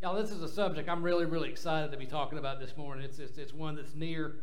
Yeah, this is a subject I'm really, really excited to be talking about this morning. It's, it's, it's one that's near,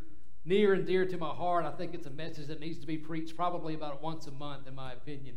near and dear to my heart. I think it's a message that needs to be preached probably about once a month, in my opinion.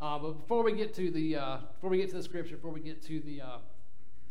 Uh, but before we get to the uh, before we get to the scripture, before we get to the uh,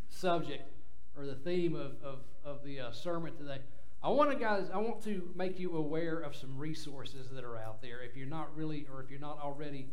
subject or the theme of, of, of the uh, sermon today, I want to guys, I want to make you aware of some resources that are out there. If you're not really, or if you're not already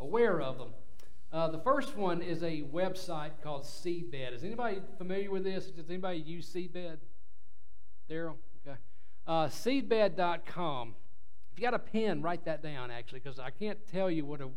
aware of them. Uh, the first one is a website called Seedbed. Is anybody familiar with this? Does anybody use Seedbed? Daryl? Okay. Uh, seedbed.com. If you got a pen, write that down, actually, because I can't tell you what a,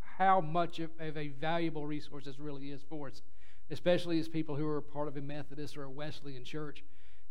how much of, of, a valuable resource this really is for us, especially as people who are part of a Methodist or a Wesleyan church.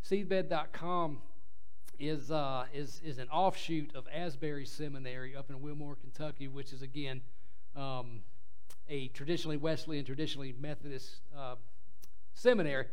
Seedbed.com is, uh, is, is an offshoot of Asbury Seminary up in Wilmore, Kentucky, which is, again, um, a traditionally Wesleyan, traditionally Methodist uh, seminary.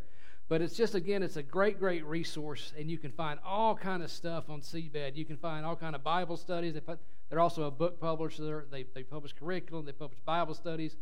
But it's just again, it's a great, great resource, and you can find all kind of stuff on Seedbed. You can find all kind of Bible studies. They put, they're also a book publisher. They they publish curriculum. They publish Bible studies.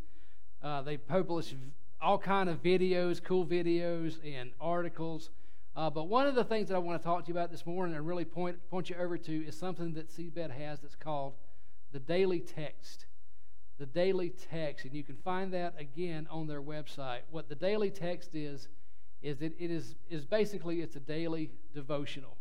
Uh, they publish all kind of videos, cool videos, and articles. Uh, but one of the things that I want to talk to you about this morning and really point point you over to is something that Seedbed has that's called the Daily Text the daily text, and you can find that again on their website. What the daily text is, is that it is, is basically it's a daily devotional.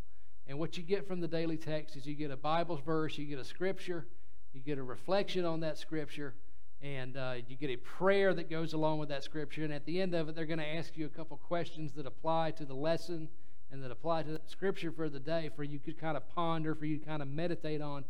And what you get from the daily text is you get a Bible verse, you get a scripture, you get a reflection on that scripture, and uh, you get a prayer that goes along with that scripture. And at the end of it, they're going to ask you a couple questions that apply to the lesson and that apply to the scripture for the day for you to kind of ponder, for you to kind of meditate on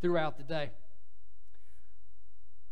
throughout the day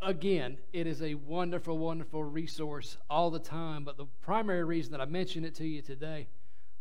again, it is a wonderful, wonderful resource all the time. But the primary reason that I mention it to you today,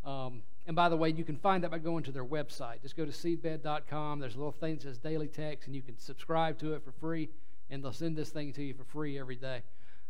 um, and by the way, you can find that by going to their website. Just go to seedbed.com. There's a little thing that says daily text, and you can subscribe to it for free, and they'll send this thing to you for free every day.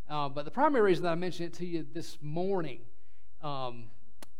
Uh, but the primary reason that I mention it to you this morning um,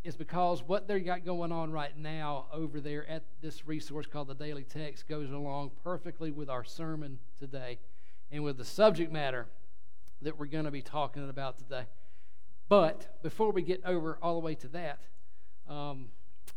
is because what they've got going on right now over there at this resource called the Daily Text goes along perfectly with our sermon today and with the subject matter that we're going to be talking about today. But before we get over all the way to that, um,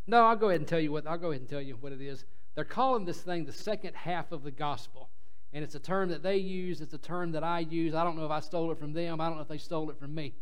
no, I'll go ahead and tell you what I'll go ahead and tell you what it is. They're calling this thing the second half of the gospel. And it's a term that they use, it's a term that I use. I don't know if I stole it from them, I don't know if they stole it from me.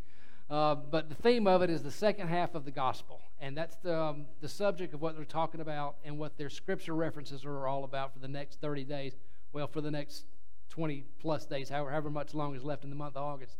Uh, but the theme of it is the second half of the gospel. And that's the, um, the subject of what they're talking about and what their scripture references are all about for the next 30 days. Well, for the next 20 plus days, however, however much long is left in the month of August.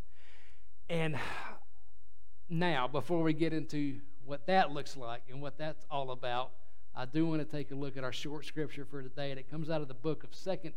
And now, before we get into what that looks like and what that's all about, I do want to take a look at our short scripture for today, and it comes out of the book of Second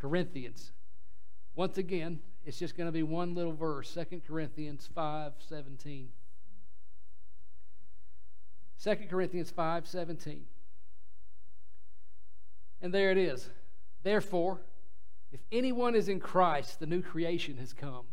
Corinthians. Once again, it's just going to be one little verse, Second Corinthians 5 17. 2 Corinthians 5 17. And there it is. Therefore, if anyone is in Christ, the new creation has come.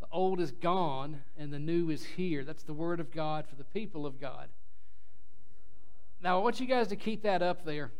The old is gone and the new is here. That's the word of God for the people of God. Now, I want you guys to keep that up there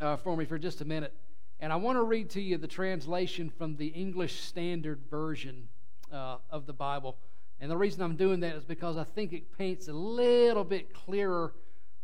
uh, for me for just a minute. And I want to read to you the translation from the English Standard Version uh, of the Bible. And the reason I'm doing that is because I think it paints a little bit clearer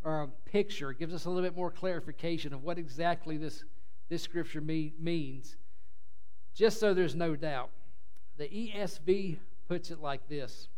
uh, picture, it gives us a little bit more clarification of what exactly this this scripture me- means, just so there's no doubt. The ESV puts it like this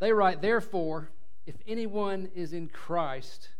They write, Therefore, if anyone is in Christ,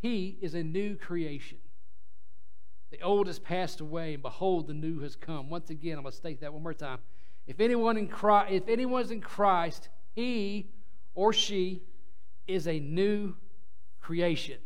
he is a new creation. The old has passed away, and behold, the new has come. Once again, I'm going to state that one more time. If anyone in Christ, if anyone's in Christ, he or she is a new creation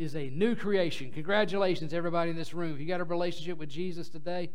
is a new creation. Congratulations, everybody in this room. If you got a relationship with Jesus today,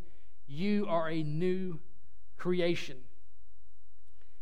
you are a new creation.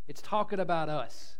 It's talking about us.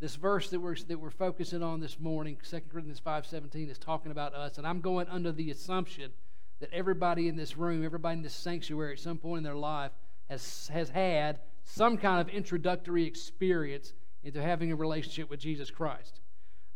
This verse that we're, that we're focusing on this morning, 2 Corinthians 5.17, is talking about us. And I'm going under the assumption that everybody in this room, everybody in this sanctuary at some point in their life has, has had some kind of introductory experience into having a relationship with Jesus Christ.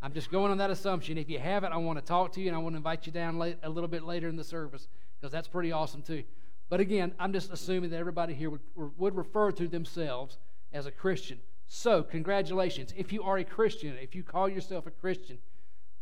I'm just going on that assumption. If you haven't, I want to talk to you and I want to invite you down late, a little bit later in the service because that's pretty awesome too. But again, I'm just assuming that everybody here would, would refer to themselves as a Christian. So, congratulations. If you are a Christian, if you call yourself a Christian,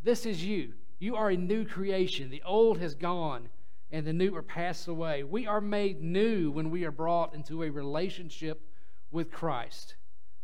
this is you. You are a new creation. The old has gone and the new are passed away. We are made new when we are brought into a relationship with Christ.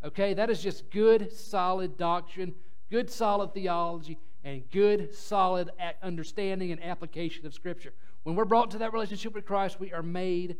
Okay, that is just good, solid doctrine, good, solid theology, and good, solid understanding and application of Scripture. When we're brought to that relationship with Christ, we are made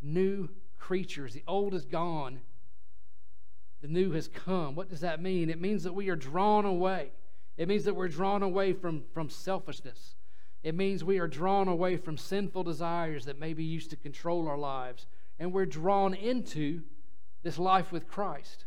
new creatures. The old is gone, the new has come. What does that mean? It means that we are drawn away. It means that we're drawn away from, from selfishness. It means we are drawn away from sinful desires that maybe used to control our lives. And we're drawn into this life with Christ.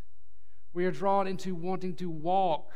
We are drawn into wanting to walk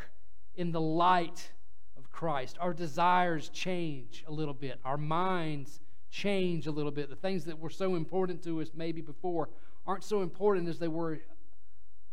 in the light of Christ. Our desires change a little bit, our minds change a little bit. The things that were so important to us maybe before aren't so important as they were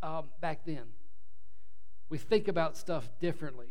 um, back then. We think about stuff differently.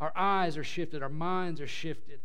Our eyes are shifted, our minds are shifted.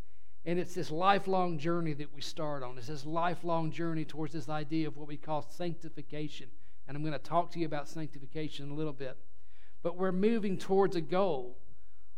And it's this lifelong journey that we start on. It's this lifelong journey towards this idea of what we call sanctification. And I'm going to talk to you about sanctification in a little bit. But we're moving towards a goal.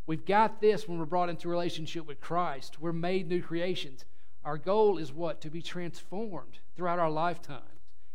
We've got this when we're brought into relationship with Christ. We're made new creations. Our goal is what? To be transformed throughout our lifetime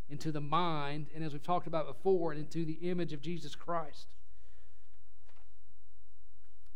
into the mind, and as we've talked about before, into the image of Jesus Christ.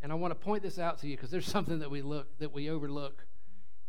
And I want to point this out to you because there's something that we look that we overlook,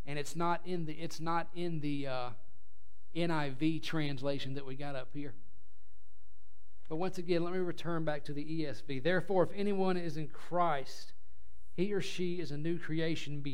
and it's not in the it's not in the uh, NIV translation that we got up here. But once again, let me return back to the ESV. Therefore, if anyone is in Christ, he or she is a new creation.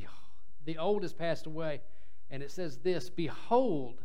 The old has passed away, and it says this: Behold,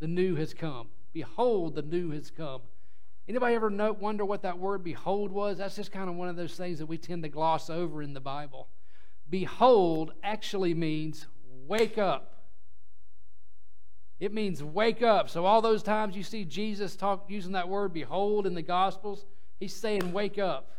the new has come. Behold, the new has come. Anybody ever know, wonder what that word behold was? That's just kind of one of those things that we tend to gloss over in the Bible. Behold actually means wake up. It means wake up. So all those times you see Jesus talk using that word behold in the gospels, he's saying wake up.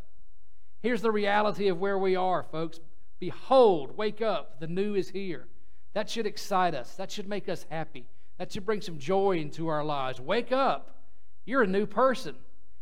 Here's the reality of where we are, folks. Behold, wake up. The new is here. That should excite us. That should make us happy. That should bring some joy into our lives. Wake up. You're a new person.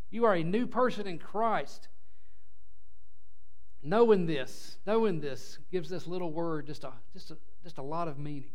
You are a new person in Christ. Knowing this, knowing this gives this little word just a just a just a lot of meaning.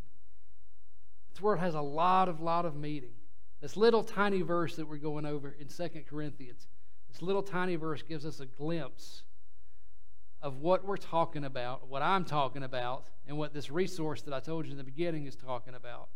This word has a lot of lot of meaning. This little tiny verse that we're going over in Second Corinthians, this little tiny verse gives us a glimpse of what we're talking about, what I'm talking about, and what this resource that I told you in the beginning is talking about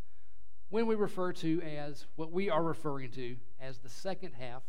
when we refer to as what we are referring to as the second half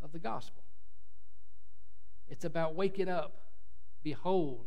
of the gospel. It's about waking up. Behold,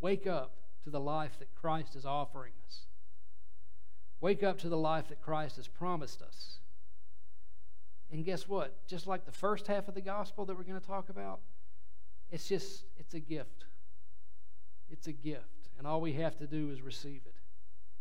wake up to the life that Christ is offering us. Wake up to the life that Christ has promised us. And guess what? Just like the first half of the gospel that we're going to talk about, it's just, it's a gift. It's a gift. And all we have to do is receive it.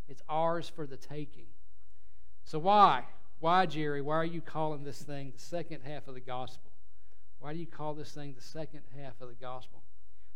It's ours for the taking. So, why? Why, Jerry? Why are you calling this thing the second half of the gospel? Why do you call this thing the second half of the gospel?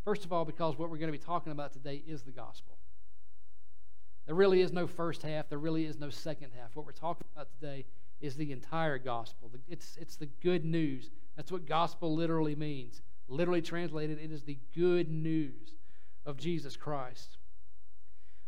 First of all, because what we're going to be talking about today is the gospel. There really is no first half, there really is no second half. What we're talking about today is the entire gospel. It's, it's the good news. That's what gospel literally means. Literally translated, it is the good news of Jesus Christ.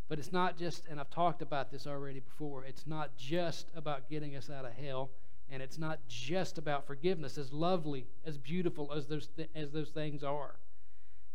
But it's not just, and I've talked about this already before, it's not just about getting us out of hell, and it's not just about forgiveness, as lovely, as beautiful as those, th- as those things are.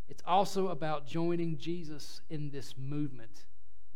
It's also about joining Jesus in this movement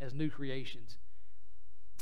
as new creations.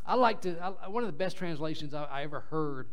I like to, I, one of the best translations I, I ever heard,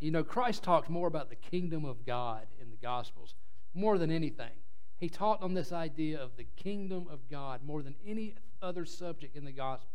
you know, Christ talked more about the kingdom of God in the Gospels more than anything. He taught on this idea of the kingdom of God more than any other subject in the Gospels.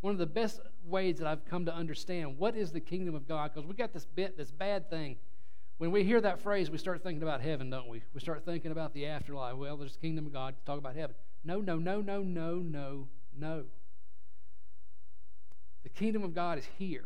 One of the best ways that I've come to understand what is the kingdom of God, because we got this bit, this bad thing. When we hear that phrase, we start thinking about heaven, don't we? We start thinking about the afterlife. Well, there's the kingdom of God. Talk about heaven. No, no, no, no, no, no, no. The kingdom of God is here.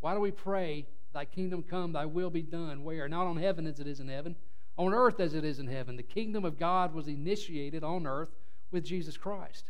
Why do we pray, Thy kingdom come, Thy will be done? Where? Not on heaven as it is in heaven, on earth as it is in heaven. The kingdom of God was initiated on earth with Jesus Christ.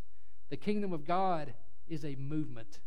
The kingdom of God is a movement.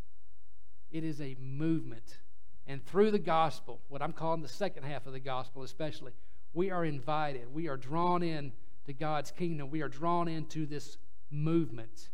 It is a movement. And through the gospel, what I'm calling the second half of the gospel especially, We are invited. We are drawn in to God's kingdom. We are drawn into this movement,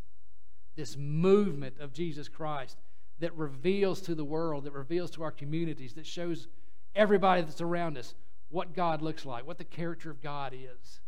this movement of Jesus Christ that reveals to the world, that reveals to our communities, that shows everybody that's around us what God looks like, what the character of God is.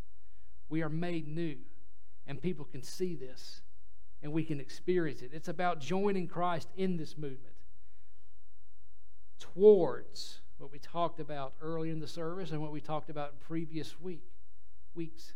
We are made new, and people can see this and we can experience it. It's about joining Christ in this movement towards what we talked about early in the service and what we talked about in previous week weeks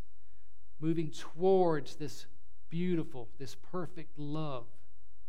moving towards this beautiful this perfect love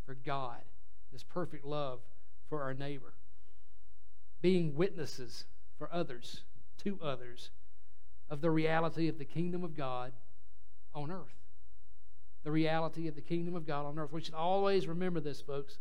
for God this perfect love for our neighbor being witnesses for others to others of the reality of the kingdom of God on earth the reality of the kingdom of God on earth. We should always remember this, folks.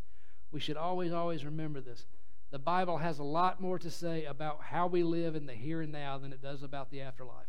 We should always, always remember this. The Bible has a lot more to say about how we live in the here and now than it does about the afterlife.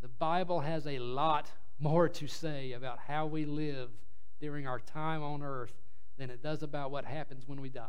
The Bible has a lot more to say about how we live during our time on earth than it does about what happens when we die.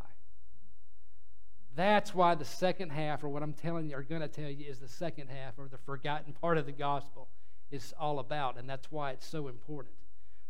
That's why the second half, or what I'm telling you, or going to tell you, is the second half, or the forgotten part of the gospel is all about, and that's why it's so important.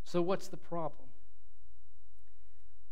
So, what's the problem?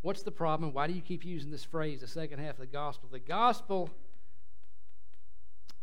What's the problem? Why do you keep using this phrase, the second half of the gospel? The gospel,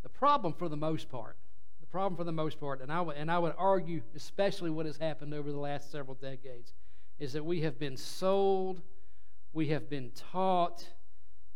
the problem for the most part, problem for the most part, and I, would, and I would argue, especially what has happened over the last several decades, is that we have been sold, we have been taught,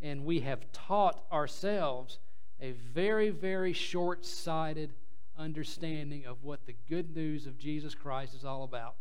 and we have taught ourselves a very, very short sighted understanding of what the good news of Jesus Christ is all about.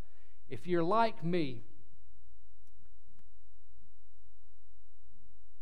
If you're like me,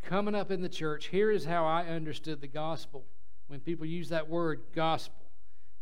coming up in the church, here is how I understood the gospel. When people use that word gospel,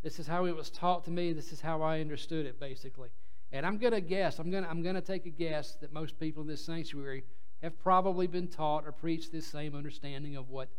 this is how it was taught to me. This is how I understood it, basically. And I'm going to guess, I'm going I'm to take a guess that most people in this sanctuary have probably been taught or preached this same understanding of what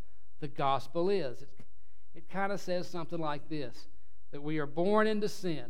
the gospel is. It, it kind of says something like this that we are born into sin.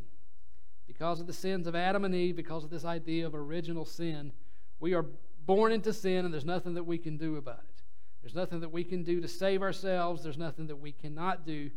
Because of the sins of Adam and Eve, because of this idea of original sin, we are born into sin and there's nothing that we can do about it. There's nothing that we can do to save ourselves. There's nothing that we cannot do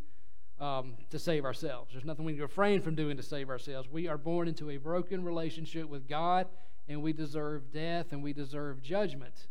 um, to save ourselves. There's nothing we can refrain from doing to save ourselves. We are born into a broken relationship with God and we deserve death and we deserve judgment.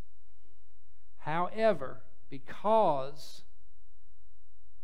However, because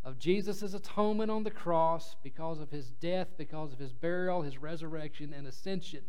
of Jesus' atonement on the cross, because of his death, because of his burial, his resurrection, and ascension.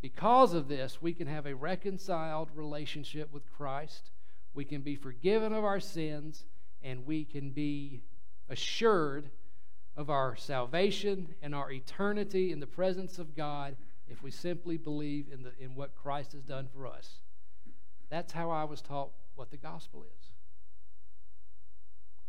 Because of this, we can have a reconciled relationship with Christ. We can be forgiven of our sins, and we can be assured of our salvation and our eternity in the presence of God if we simply believe in, the, in what Christ has done for us. That's how I was taught what the gospel is.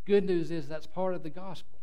Good news is that's part of the gospel.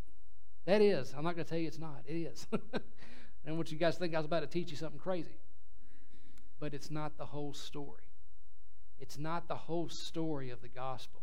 That is. I'm not going to tell you it's not. It is. and what you guys think I was about to teach you something crazy. But it's not the whole story. It's not the whole story of the gospel.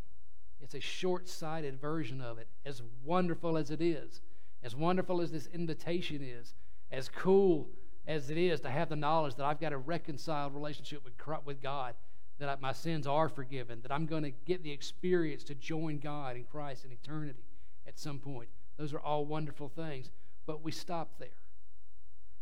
It's a short sighted version of it, as wonderful as it is, as wonderful as this invitation is, as cool as it is to have the knowledge that I've got a reconciled relationship with, with God that I, my sins are forgiven, that I'm going to get the experience to join God in Christ in eternity at some point. Those are all wonderful things, but we stop there.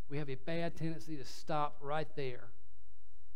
We have a bad tendency to stop right there,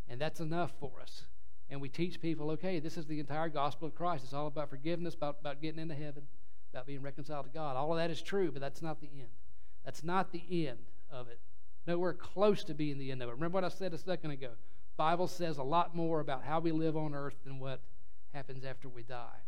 and that's enough for us. And we teach people, okay, this is the entire gospel of Christ. It's all about forgiveness, about, about getting into heaven, about being reconciled to God. All of that is true, but that's not the end. That's not the end of it. Nowhere close to being the end of it. Remember what I said a second ago. Bible says a lot more about how we live on earth than what happens after we die.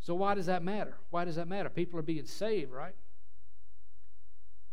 So why does that matter? Why does that matter? People are being saved, right?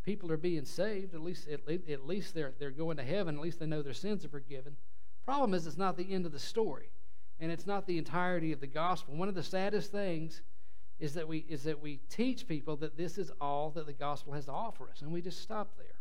People are being saved. At least, at, at least they're they're going to heaven. At least they know their sins are forgiven. Problem is, it's not the end of the story, and it's not the entirety of the gospel. One of the saddest things is that we is that we teach people that this is all that the gospel has to offer us, and we just stop there.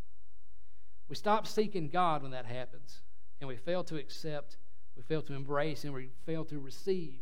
We stop seeking God when that happens, and we fail to accept, we fail to embrace, and we fail to receive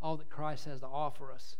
all that Christ has to offer us.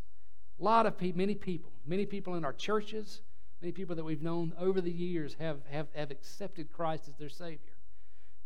A lot of people, many people, many people in our churches, many people that we've known over the years have, have, have accepted Christ as their Savior.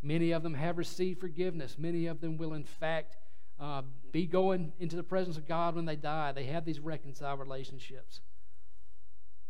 Many of them have received forgiveness. Many of them will, in fact, uh, be going into the presence of God when they die. They have these reconciled relationships.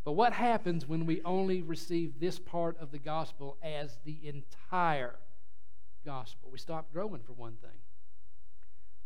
But what happens when we only receive this part of the gospel as the entire gospel? We stop growing for one thing.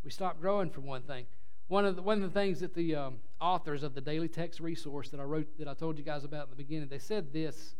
We stop growing for one thing. One of the, one of the things that the um, authors of the daily text resource that I wrote that I told you guys about in the beginning, they said this,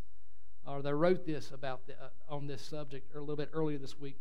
or they wrote this about the, uh, on this subject a little bit earlier this week.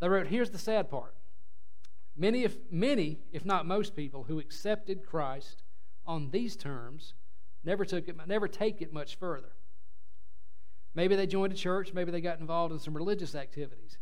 They wrote, "Here's the sad part: many, if many, if not most people who accepted Christ on these terms." Never took it, never take it much further. Maybe they joined a church, maybe they got involved in some religious activities.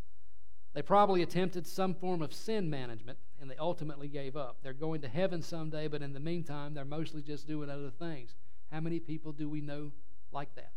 They probably attempted some form of sin management and they ultimately gave up. They're going to heaven someday, but in the meantime, they're mostly just doing other things. How many people do we know like that?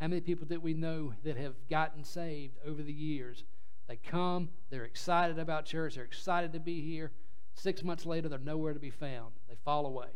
How many people do we know that have gotten saved over the years? They come, they're excited about church, they're excited to be here. Six months later, they're nowhere to be found. They fall away,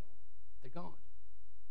they're gone.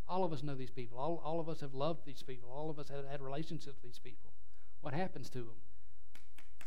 All of us know these people. All, all of us have loved these people. All of us have had relationships with these people. What happens to them?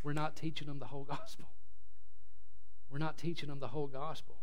We're not teaching them the whole gospel. We're not teaching them the whole gospel.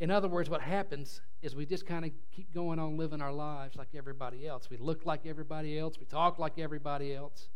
In other words, what happens is we just kind of keep going on living our lives like everybody else. We look like everybody else. We talk like everybody else.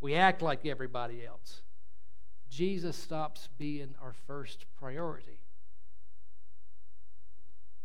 We act like everybody else. Jesus stops being our first priority.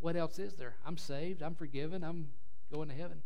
What else is there? I'm saved. I'm forgiven. I'm going to heaven.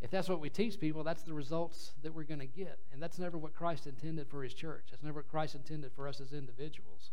If that's what we teach people, that's the results that we're going to get. And that's never what Christ intended for his church. That's never what Christ intended for us as individuals.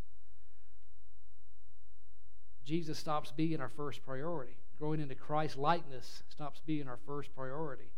Jesus stops being our first priority. Growing into Christ likeness stops being our first priority.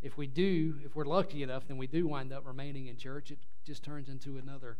If we do, if we're lucky enough, then we do wind up remaining in church. It just turns into another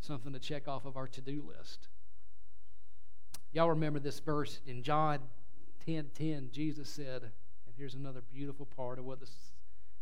something to check off of our to do list. Y'all remember this verse in John 10 10, Jesus said, and here's another beautiful part of what the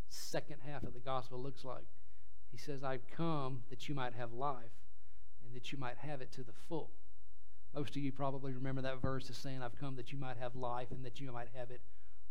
second half of the gospel looks like. He says, I've come that you might have life and that you might have it to the full. Most of you probably remember that verse as saying, I've come that you might have life and that you might have it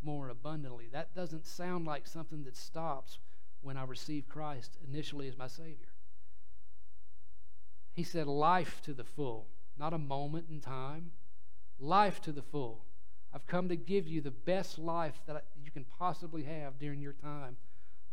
more abundantly. That doesn't sound like something that stops when I receive Christ initially as my Savior. He said, life to the full, not a moment in time, life to the full. I've come to give you the best life that you can possibly have during your time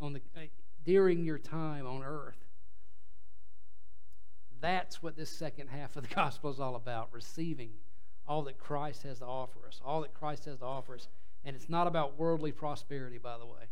on the uh, during your time on earth. That's what this second half of the gospel is all about, receiving all that Christ has to offer us, all that Christ has to offer us. And it's not about worldly prosperity, by the way.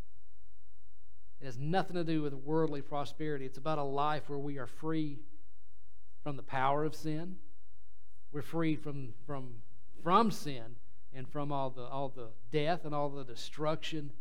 It has nothing to do with worldly prosperity. It's about a life where we are free from the power of sin. We're free from, from, from sin and from all the, all the death and all the destruction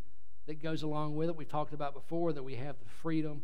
that goes along with it. We talked about before that we have the freedom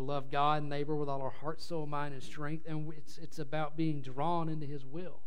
to love God and neighbor with all our heart, soul, mind, and strength. And it's, it's about being drawn into His will.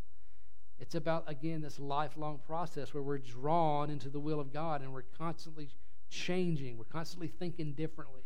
It's about, again, this lifelong process where we're drawn into the will of God and we're constantly changing, we're constantly thinking differently.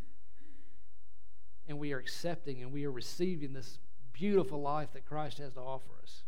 And we are accepting and we are receiving this beautiful life that Christ has to offer us.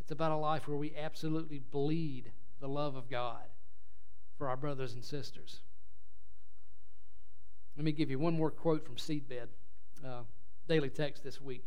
It's about a life where we absolutely bleed the love of God for our brothers and sisters. Let me give you one more quote from Seedbed, uh, daily text this week.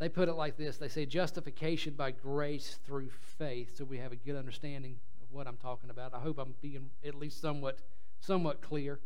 They put it like this They say, justification by grace through faith, so we have a good understanding of what I'm talking about. I hope I'm being at least somewhat, somewhat clear.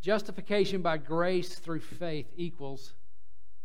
Justification by grace through faith equals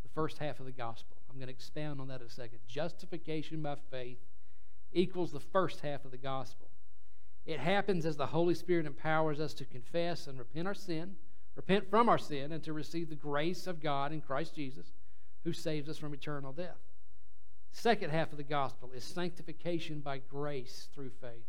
the first half of the gospel. I'm going to expound on that in a second. Justification by faith equals the first half of the gospel. It happens as the Holy Spirit empowers us to confess and repent our sin, repent from our sin, and to receive the grace of God in Christ Jesus, who saves us from eternal death. Second half of the gospel is sanctification by grace through faith.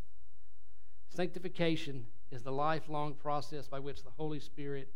Sanctification is the lifelong process by which the Holy Spirit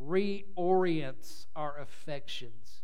reorients our affections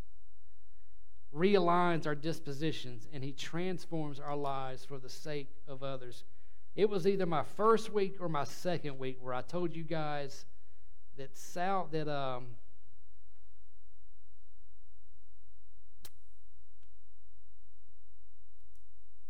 realigns our dispositions, and He transforms our lives for the sake of others. It was either my first week or my second week where I told you guys that Sal that um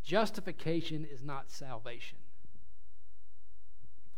justification is not salvation.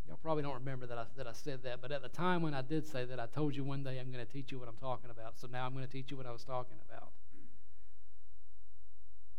Y'all probably don't remember that I, that I said that, but at the time when I did say that, I told you one day I'm going to teach you what I'm talking about. So now I'm going to teach you what I was talking about.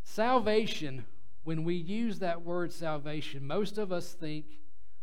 Salvation, when we use that word salvation, most of us think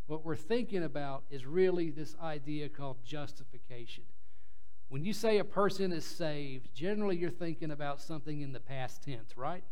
what we're thinking about is really this idea called justification. When you say a person is saved, generally you're thinking about something in the past tense, right?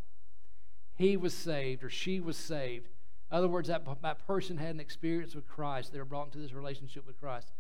He was saved or she was saved. In other words, that, that person had an experience with Christ. They were brought into this relationship with Christ.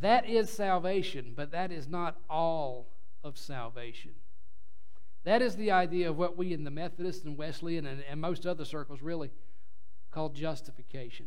That is salvation, but that is not all of salvation. That is the idea of what we in the Methodist and Wesleyan and, and most other circles really call justification.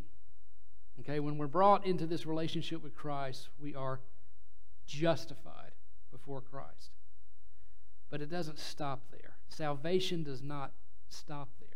Okay, when we're brought into this relationship with Christ, we are justified before Christ. But it doesn't stop there. Salvation does not stop there.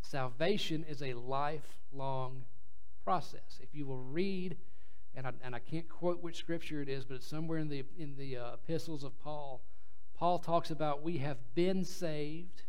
Salvation is a lifelong process. If you will read, and I, and I can't quote which scripture it is, but it's somewhere in the, in the uh, epistles of Paul, Paul talks about we have been saved,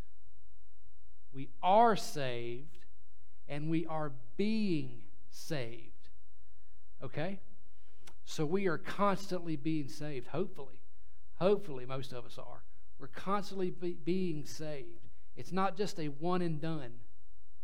we are saved, and we are being saved. Okay? So we are constantly being saved, hopefully. Hopefully, most of us are. We're constantly be being saved. It's not just a one and done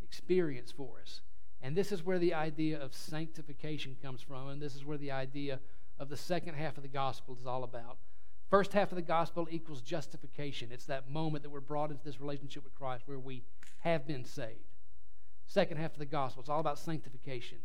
experience for us. And this is where the idea of sanctification comes from, and this is where the idea of the second half of the gospel is all about. First half of the gospel equals justification. It's that moment that we're brought into this relationship with Christ where we have been saved. Second half of the gospel is all about sanctification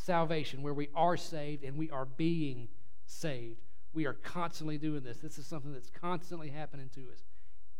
salvation, where we are saved and we are being saved. We are constantly doing this. This is something that's constantly happening to us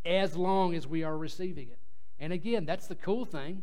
as long as we are receiving it. And again, that's the cool thing.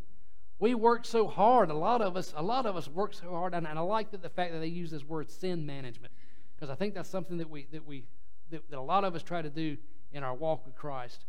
We work so hard. A lot of us, a lot of us work so hard, and, and I like that the fact that they use this word sin management, because I think that's something that we that we that, that a lot of us try to do in our walk with Christ,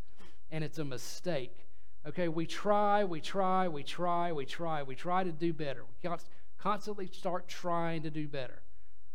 and it's a mistake. Okay, we try, we try, we try, we try, we try to do better. We Constantly start trying to do better.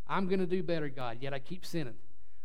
I'm going to do better, God, yet I keep sinning.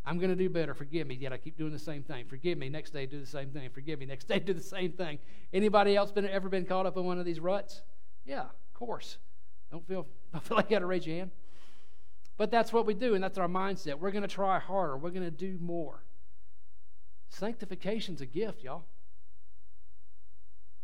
I'm going to do better. Forgive me, yet I keep doing the same thing. Forgive me. Next day, do the same thing. Forgive me. Next day, do the same thing. Anybody else been ever been caught up in one of these ruts? Yeah, of course. Don't feel don't feel like you got to raise your hand. But that's what we do, and that's our mindset. We're going to try harder. We're going to do more. Sanctification's a gift, y'all.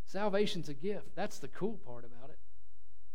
Salvation's a gift. That's the cool part about it.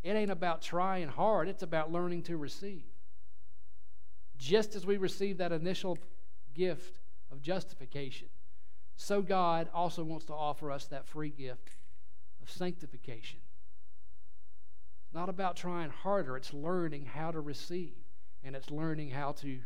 It ain't about trying hard, it's about learning to receive. Just as we receive that initial gift of justification, so God also wants to offer us that free gift of sanctification. It's not about trying harder, it's learning how to receive, and it's learning how to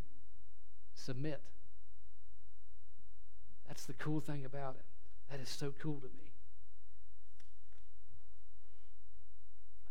submit. That's the cool thing about it. That is so cool to me.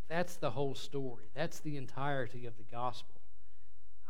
That's the whole story. That's the entirety of the gospel.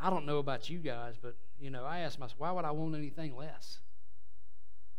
I don't know about you guys, but you know, I ask myself, why would I want anything less?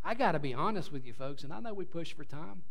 I got to be honest with you folks, and I know we push for time.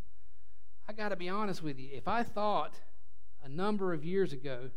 I got to be honest with you. If I thought a number of years ago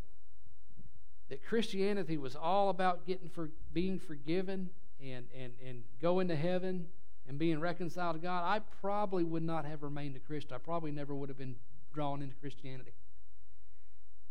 that Christianity was all about getting for being forgiven and, and, and going to heaven and being reconciled to God, I probably would not have remained a Christian. I probably never would have been drawn into Christianity.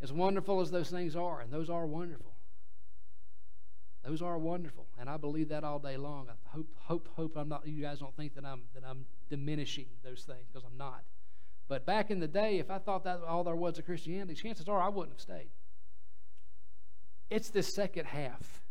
As wonderful as those things are, and those are wonderful. Those are wonderful, and I believe that all day long. I hope, hope, hope I'm not. You guys don't think that I'm that I'm diminishing those things because I'm not. But back in the day, if I thought that all there was to Christianity, chances are I wouldn't have stayed. It's this second half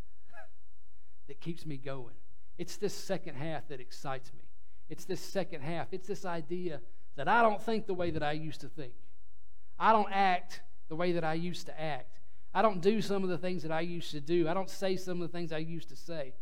that keeps me going. It's this second half that excites me. It's this second half. It's this idea that I don't think the way that I used to think. I don't act the way that I used to act. I don't do some of the things that I used to do. I don't say some of the things I used to say.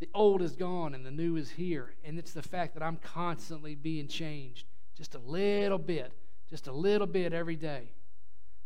The old is gone and the new is here. And it's the fact that I'm constantly being changed just a little bit, just a little bit every day.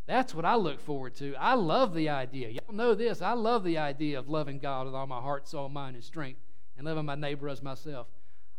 That's what I look forward to. I love the idea. Y'all know this. I love the idea of loving God with all my heart, soul, mind, and strength and loving my neighbor as myself.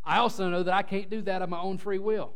I also know that I can't do that of my own free will.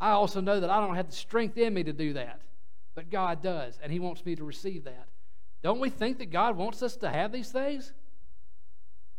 I also know that I don't have the strength in me to do that, but God does, and He wants me to receive that. Don't we think that God wants us to have these things?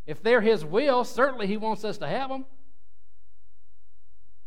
If they're His will, certainly He wants us to have them.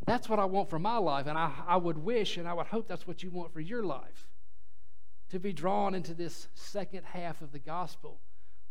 That's what I want for my life, and I, I would wish and I would hope that's what you want for your life. to be drawn into this second half of the gospel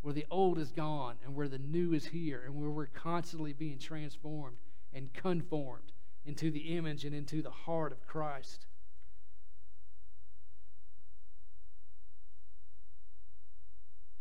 where the old is gone and where the new is here and where we're constantly being transformed and conformed into the image and into the heart of Christ.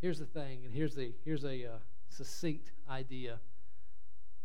Here's the thing, and here's, the, here's a uh, succinct idea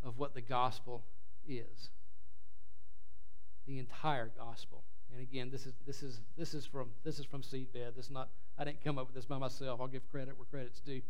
of what the gospel is the entire gospel. And again, this is this is this is from this is from Seedbed. This is not I didn't come up with this by myself. I'll give credit where credit's due.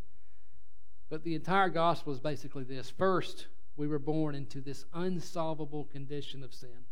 But the entire gospel is basically this. First, we were born into this unsolvable condition of sin.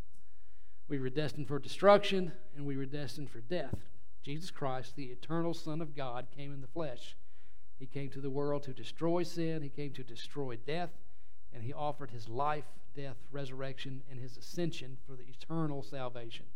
We were destined for destruction and we were destined for death. Jesus Christ, the eternal Son of God, came in the flesh. He came to the world to destroy sin, He came to destroy death, and He offered His life, death, resurrection, and His ascension for the eternal salvation.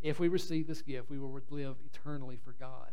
If we receive this gift, we will live eternally for God.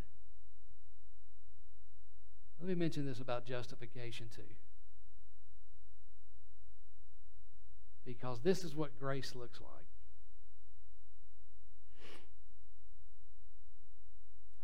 Let me mention this about justification too. Because this is what grace looks like.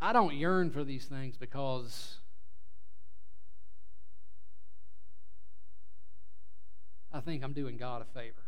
I don't yearn for these things because I think I'm doing God a favor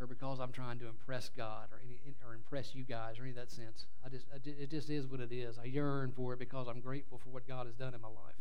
or because I'm trying to impress God or any, or impress you guys or any of that sense. I just, I, it just is what it is. I yearn for it because I'm grateful for what God has done in my life.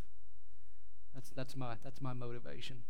That's that's my that's my motivation,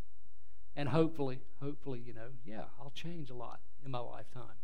and hopefully, hopefully, you know, yeah, I'll change a lot in my lifetime.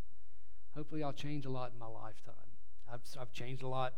Hopefully, I'll change a lot in my lifetime. I've I've changed a lot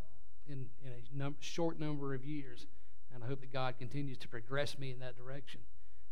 in in a num- short number of years, and I hope that God continues to progress me in that direction.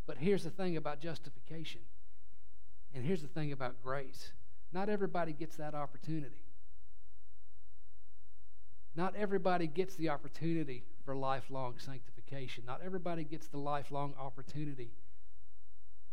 But here's the thing about justification and here's the thing about grace not everybody gets that opportunity. Not everybody gets the opportunity for lifelong sanctification. Not everybody gets the lifelong opportunity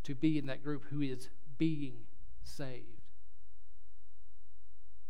to be in that group who is being saved.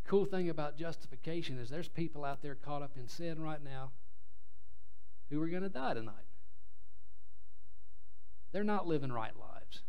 Cool thing about justification is there's people out there caught up in sin right now who are going to die tonight. They're not living right lives.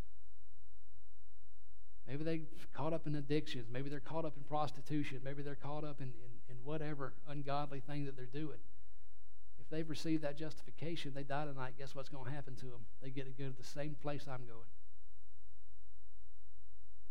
Maybe they caught up in addictions. Maybe they're caught up in prostitution. Maybe they're caught up in, in, in whatever ungodly thing that they're doing. If they've received that justification, they die tonight, guess what's going to happen to them? They get to go to the same place I'm going.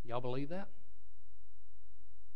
Y'all believe that?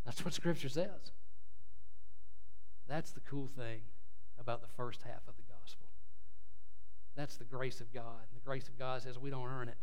That's what Scripture says. That's the cool thing about the first half of the. That's the grace of God. And the grace of God says we don't earn it.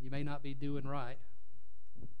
You may not be doing right,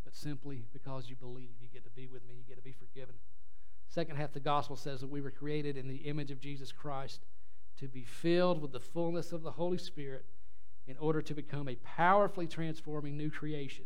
but simply because you believe, you get to be with me, you get to be forgiven. Second half of the gospel says that we were created in the image of Jesus Christ to be filled with the fullness of the Holy Spirit in order to become a powerfully transforming new creation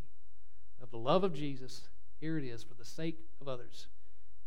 of the love of Jesus. Here it is, for the sake of others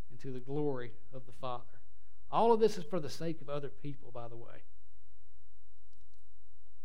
and to the glory of the Father. All of this is for the sake of other people, by the way.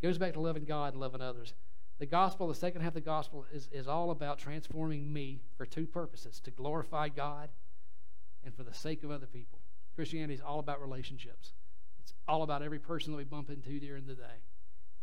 Goes back to loving God and loving others. The gospel, the second half of the gospel, is, is all about transforming me for two purposes to glorify God and for the sake of other people. Christianity is all about relationships, it's all about every person that we bump into during the day.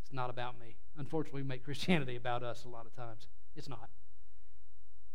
It's not about me. Unfortunately, we make Christianity about us a lot of times. It's not.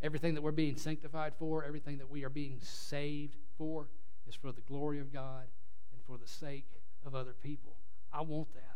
Everything that we're being sanctified for, everything that we are being saved for, is for the glory of God and for the sake of other people. I want that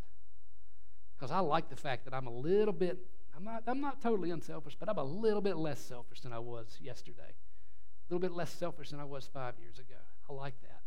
because I like the fact that I'm a little bit, I'm not, I'm not totally unselfish, but I'm a little bit less selfish than I was yesterday. A little bit less selfish than I was five years ago. I like that.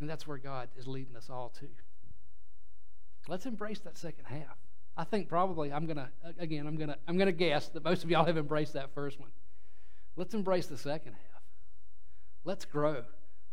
And that's where God is leading us all to. Let's embrace that second half. I think probably I'm gonna again I'm gonna I'm gonna guess that most of y'all have embraced that first one. Let's embrace the second half. Let's grow.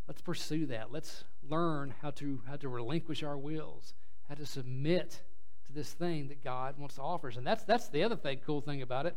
Let's pursue that. Let's learn how to how to relinquish our wills to submit to this thing that God wants to offer us. And that's that's the other thing, cool thing about it,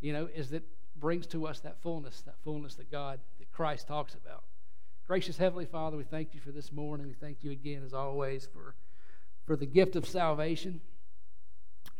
you know, is that brings to us that fullness, that fullness that God, that Christ talks about. Gracious Heavenly Father, we thank you for this morning. We thank you again, as always, for for the gift of salvation.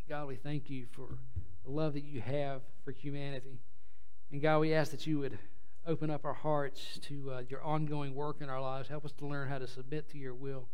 God, we thank you for the love that you have for humanity. And God, we ask that you would open up our hearts to uh, your ongoing work in our lives. Help us to learn how to submit to your will.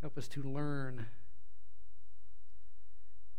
Help us to learn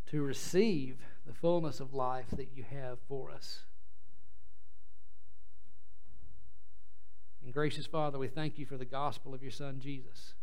to receive the fullness of life that you have for us. And gracious Father, we thank you for the gospel of your Son, Jesus.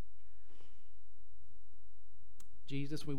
Jesus, we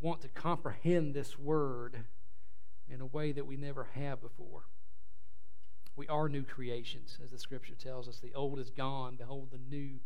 want to comprehend this word in a way that we never have before. We are new creations, as the scripture tells us. The old is gone. Behold, the new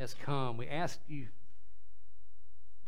has come. We ask you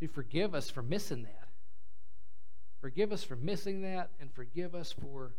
to forgive us for missing that. Forgive us for missing that, and forgive us for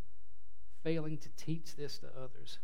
failing to teach this to others.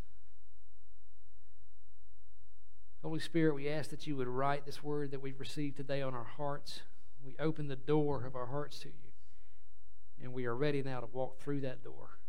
Holy Spirit, we ask that you would write this word that we've received today on our hearts. We open the door of our hearts to you, and we are ready now to walk through that door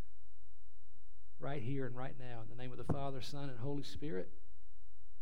right here and right now. In the name of the Father, Son, and Holy Spirit,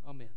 amen.